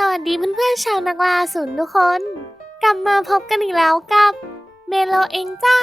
สวัสดีเพื่อนๆชาวนักล่าศูนย์ทุกคน กลับมาพบกันอีกแล้วกับเมโลเองจ้า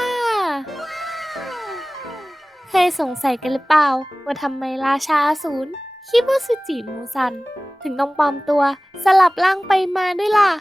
เคยสงสัยกันหรือเปล่า ว่าทำไมราชาอสูรคิบุสุจิมูซัน ถึงต้องปลอมตัวสลับร่างไปมาด้วยล่ะ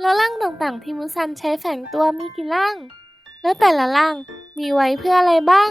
แล้วร่างต่างๆที่มูซันใช้แฝงตัวมีกี่ร่าง แล้วแต่ละร่างมีไว้เพื่ออะไรบ้าง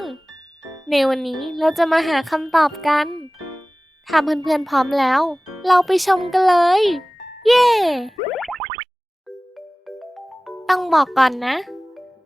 ในวันนี้เราจะมาหาคำตอบกัน ถ้าเพื่อนๆพร้อมแล้ว เราไปชมกันเลย เย้ ต้องบอกก่อนนะ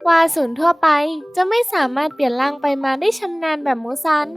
ว่าศูนย์ทั่วไปจะไม่สามารถเปลี่ยนร่างไปมาได้ชำนาญแบบมูซัน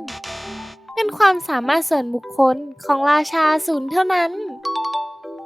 เป็นความสามารถส่วนบุคคลของราชาศูนย์เท่านั้น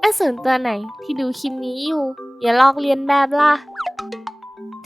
อสูรตัวไหนที่ดูคลิปนี้อยู่ อย่าลอกเลียนแบบล่ะ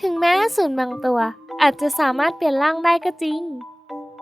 ถึงแม้อสูรบางตัวอาจจะสามารถเปลี่ยนร่างได้ก็จริง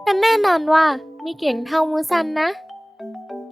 แต่แน่นอนว่าไม่เก่งเท่ามูซันนะ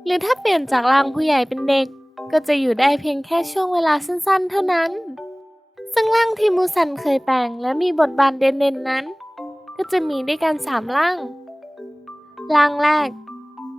หรือถ้าเปลี่ยนจากร่างผู้ใหญ่เป็นเด็ก ก็จะอยู่ได้เพียงแค่ช่วงเวลาสั้นๆ เท่านั้น ซึ่งร่างที่มูซันเคยแปลงและมีบทบาทเด่นๆนั้น ก็จะมีด้วยกันสามร่าง ร่างแรก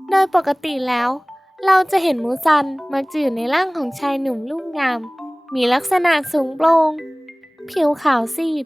โดยปกติแล้ว เราจะเห็นมูซันมักจะอยู่ในร่างของชายหนุ่มรูปงาม มีลักษณะสูงโปร่งผิวขาวซีด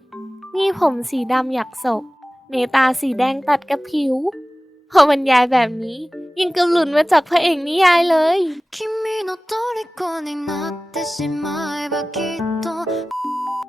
มีผมสีดำหยักศกเนตาสีแดงตัดกับผิว พอบรรยายแบบนี้ ยังกระหลุนมาจากพระเอกนิยายเลย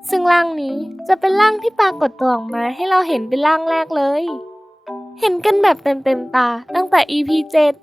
ซึ่งร่างนี้จะเป็นร่างที่ปรากฏตัวออกมาให้เราเห็นเป็นร่างแรกเลย เห็นกันแบบเต็มเต็มตาตั้งแต่ EP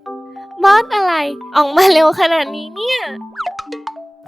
7บอสอะไรออกมาเร็วขนาดนี้เนี่ย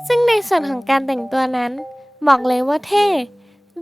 ซึ่งในส่วนของการแต่งตัวนั้น บอกเลยว่าเท่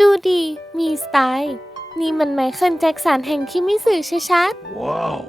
ดูดีมีสไตล์ นี่มันไมเคิลแจ็คสันแห่งคิมิสึชัดว้าว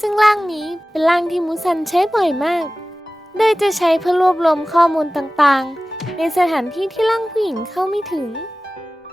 ซึ่งร่างนี้เป็นร่างที่มูซันใช้บ่อยมาก โดยจะใช้เพื่อรวบรวมข้อมูลต่างๆ ในสถานที่ที่ร่างผู้หญิงเข้าไม่ถึง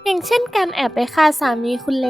อย่างเช่นการแอบไปฆ่าสามีคุณเล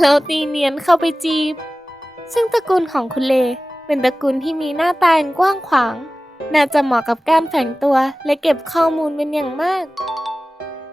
แล้วตีเนียนเข้าไปจีบ ซึ่งตระกูลของคุณเลเป็นตระกูลที่มีหน้าตาอันกว้างขวาง น่าจะเหมาะกับการแฝงตัวและเก็บข้อมูลเป็นอย่างมาก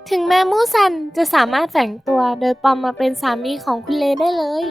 ถึงแม้มูซันจะสามารถแฝงตัวโดยปลอมมาเป็นสามีของคุณเลได้เลย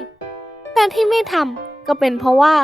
แต่ที่ไม่ทำ ก็เป็นเพราะว่า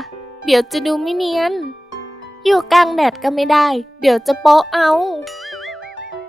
เดี๋ยวจะดูไม่เนียน อยู่กลางแดดก็ไม่ได้ เดี๋ยวจะโป๊ะเอา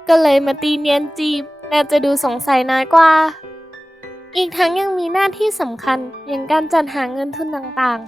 ก็เลยมาตีเนียนจีบ น่าจะดูสงสัยน้อยกว่า อีกทั้งยังมีหน้าที่สำคัญอย่างการจัดหาเงินทุนต่าง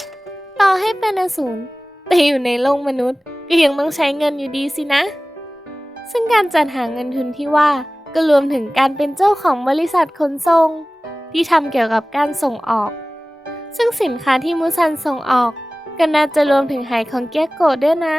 ๆ ต่อให้เป็นอสูรแต่อยู่ในโลกมนุษย์ก็ยังต้องใช้เงินอยู่ดีสินะ ซึ่งการจัดหาเงินทุนที่ว่าก็รวมถึงการเป็นเจ้าของบริษัทขนส่งที่ทำเกี่ยวกับการส่งออก ซึ่งสินค้าที่มูซันส่งออก ก็น่าจะรวมถึงไหของเกียโกะด้วยนะ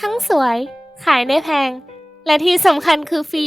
ทั้งสวย ขายได้แพง และที่สำคัญคือฟรี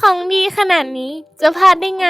ของดีขนาดนี้จะพลาดได้ไง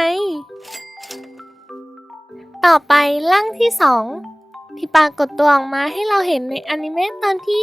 ต่อไปร่างที่2ที่ปรากฏตัวออกมาให้เราเห็นในอนิเมะตอนที่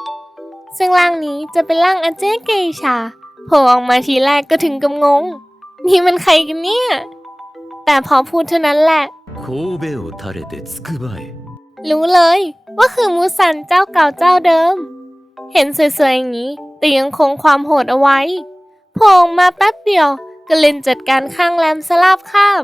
26 ซึ่งร่างนี้จะเป็นร่างอาเจเกชาโผล่ออกมาทีแรกก็ถึงกับงง นี่มันใครกันเนี่ย แต่พอพูดเท่านั้นแหละ 神戸を垂れてつくばえ รู้เลยว่าคือมูซันเจ้าเก่าเจ้าเดิม เห็นสวยๆอย่างนี้แต่ยังคงความโหดเอาไว้โผล่ออกมาแป๊บเดียวก็เล่นจัดการข้างแรมสลาบคาบ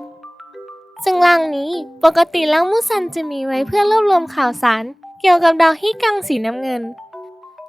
ซึ่งร่างนี้ปกติแล้วมูซันจะมีไว้เพื่อรวบรวมข่าวสาร เกี่ยวกับดอกฮิกังสีน้ำเงิน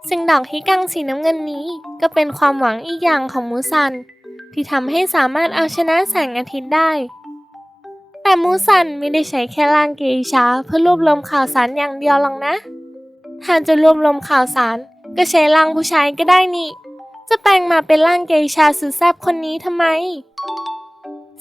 ซึ่งดอกฮิกังสีน้ำเงินนี้ก็เป็นความหวังอีกอย่างของมูซัน ที่ทำให้สามารถเอาชนะแสงอาทิตย์ได้ แต่มูซันไม่ได้ใช้แค่ร่างเกอิชาเพื่อรวบรวมข่าวสารอย่างเดียวหรอกนะถ้าจะรวบรวมข่าวสาร ก็ใช้ร่างผู้ชายก็ได้นี่ จะแปลงมาเป็นร่างเกอิชาสุดแซ่บคนนี้ทำไม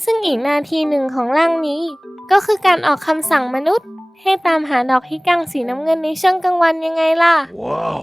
ซึ่งอีกหน้าที่หนึ่งของร่างนี้ ก็คือการออกคำสั่งมนุษย์ ให้ตามหาดอกฮิกังสีน้ำเงินในช่วงกลางวันยังไงล่ะ Wow.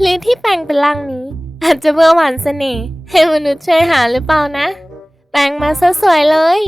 หรือที่แปลงเป็นร่างนี้ อาจจะเบื่อหวานเสน่ห์ให้มนุษย์ช่วยหาหรือเปล่านะ แปลงมาซะสวยเลย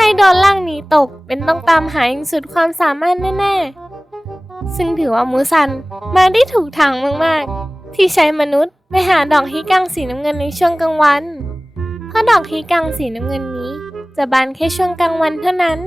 ใครโดนร่างนี้ตกเป็นต้องตามหาอย่างสุดความสามารถแน่ๆ ซึ่งถือว่ามูซันมาได้ถูกทางมากๆ ที่ใช้มนุษย์ไปหาดอกฮิกังสีน้ำเงินในช่วงกลางวัน เพราะดอกฮิกังสีน้ำเงินนี้ จะบานแค่ช่วงกลางวันเท่านั้น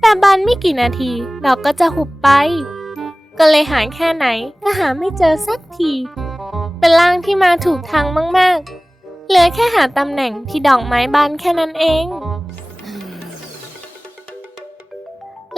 แต่บานไม่กี่นาที ดอกก็จะหุบไป ก็เลยหาแค่ไหนก็หาไม่เจอสักที เป็นร่างที่มาถูกทางมากๆ เหลือแค่หาตำแหน่งที่ดอกไม้บานแค่นั้นเอง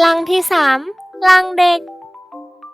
ร่างที่สามร่างเด็ก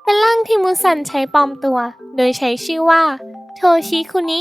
เป็นร่างที่มุซันใช้ปลอมตัว โดยใช้ชื่อว่าโทชิคุนิ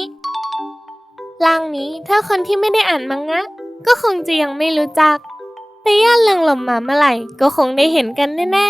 ร่างนี้ถ้าคนที่ไม่ได้อ่านมังงะ ก็คงจะยังไม่รู้จัก แต่ย่านเรืองหลมมาเมื่อไหร่ก็คงได้เห็นกันแน่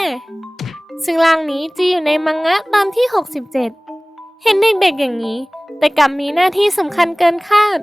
ๆ ซึ่งร่างนี้จะอยู่ในมังงะตอนที่ 67 เห็นเด็กๆอย่างนี้ แต่กลับมีหน้าที่สำคัญเกินคาด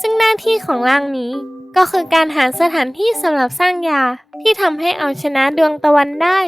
ซึ่งหน้าที่ของร่างนี้ ก็คือการหาสถานที่สำหรับสร้างยาที่ทำให้เอาชนะดวงตะวันได้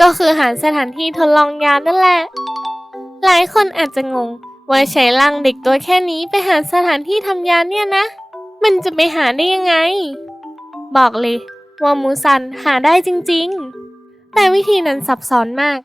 ก็คือหาสถานที่ทดลองยานั่นแหละ หลายคนอาจจะงงว่าใช้ร่างเด็กตัวแค่นี้ไปหาสถานที่ทำยาเนี่ยนะ มันจะไปหาได้ยังไง บอกเลยว่ามูซันหาได้จริงๆ แต่วิธีนั้นซับซ้อนมาก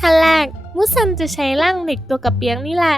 ขั้นแรกมูซันจะใช้ร่างเด็กตัวกับเปียงนี่แหละ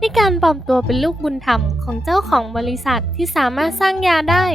ในการปลอมตัวเป็นลูกบุญธรรมของเจ้าของบริษัทที่สามารถสร้างยาได้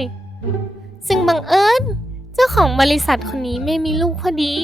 ซึ่งบังเอิญเจ้าของบริษัทคนนี้ไม่มีลูกพอดี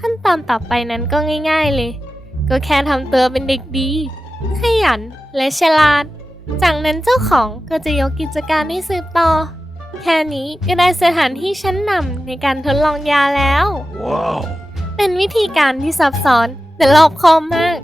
ขั้นตอนต่อไปนั้นก็ง่าย ๆเลย ก็แค่ทำตัวเป็นเด็กดี ขยันและฉลาด จากนั้นเจ้าของก็จะยกกิจการให้สืบต่อ แค่นี้ก็ได้สถานที่ชั้นนำในการทดลองยาแล้ว Wow. เป็นวิธีการที่ซับซ้อนแต่รอบคอบมาก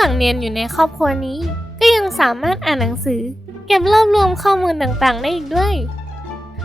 และระหว่างเรียนอยู่ในครอบครัวนี้ ก็ยังสามารถอ่านหนังสือ เก็บรวบรวมข้อมูลต่างๆ ได้อีกด้วย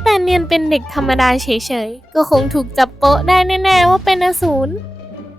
แต่เนียนเป็นเด็กธรรมดาเฉยๆ ก็คงถูกจับโป๊ะได้แน่ๆว่าเป็นอสูร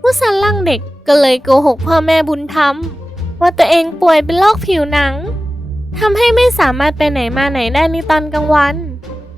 ผู้สันล่างเด็กก็เลยโกหกพ่อแม่บุญธรรม ว่าตัวเองป่วยเป็นโรคผิวหนังทำให้ไม่สามารถไปไหนมาไหนได้ในตอนกลางวัน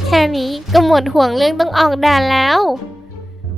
แค่นี้ก็หมดห่วงเรื่องต้องออกแดนแล้ว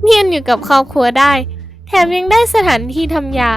เนียนอยู่กับครอบครัวได้ แถมยังได้สถานที่ทำยา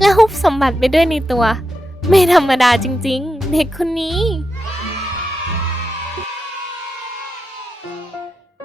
และฮุบสมบัติไปด้วยในตัว ไม่ธรรมดาจริงๆ เด็กคนนี้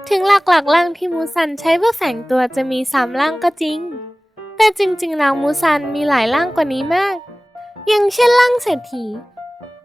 ถึงหลักๆร่างที่มูซันใช้เพื่อแฝงตัวจะมีสามร่างก็จริง แต่จริงๆแล้วมูซันมีหลายร่างกว่านี้มากอย่างเช่นร่างเศรษฐี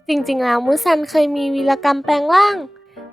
จริงๆแล้วมูซันเคยมีวีรกรรมแปลงร่าง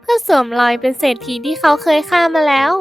เพื่อสวมรอยเป็นเศรษฐีที่เขาเคยฆ่ามาแล้ว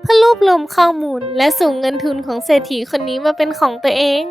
เพื่อรวบรวมข้อมูลและส่งเงินทุนของเศรษฐีคนนี้มาเป็นของตัวเอง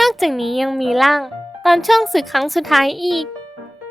นอกจากนี้ยังมีร่าง ตอนช่วงศึกครั้งสุดท้ายอีก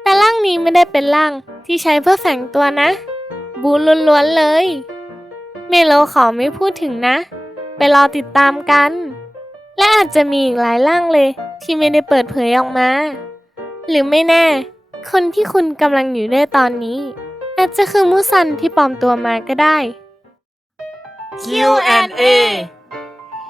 แต่ร่างนี้ไม่ได้เป็นร่างที่ใช้เพื่อแฝงตัวนะ บูล้วนๆเลย เมโลขอไม่พูดถึงนะ ไปรอติดตามกัน และอาจจะมีอีกหลายร่างเลยที่ไม่ได้เปิดเผยออกมา หรือไม่แน่ คนที่คุณกำลังอยู่ด้วยตอนนี้ อาจจะคือมูซันที่ปลอมตัวมาก็ได้ Q&A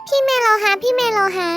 พี่เมโลฮะพี่เมโลฮะ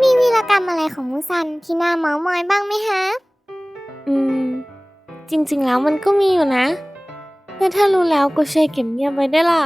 มีวีรกรรมอะไรของมูซันที่น่าเมามอยบ้างไหมฮะ อืม จริงๆ แล้วมันก็มีอยู่นะ แต่ถ้ารู้แล้วก็ช่วยเก็บเงียบไว้ได้ล่ะ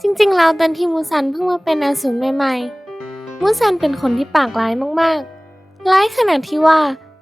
จริงๆ แล้วตอนที่มูซันเพิ่งมาเป็นอาสูรใหม่ๆ มูซันเป็นคนที่ปากร้ายมากๆ ร้ายขนาดที่ว่า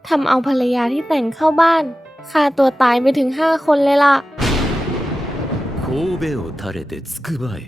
ทำเอาภรรยาที่แต่งเข้าบ้านฆ่าตัวตายไปถึง 5 คนเลยล่ะ 神戸を垂れてつくばえ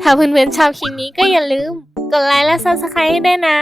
ถ้าเพื่อนๆชอบคลิปนี้ก็อย่าลืม กดไลค์และ subscribe ให้ด้วยนะ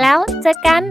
แล้วเจอกัน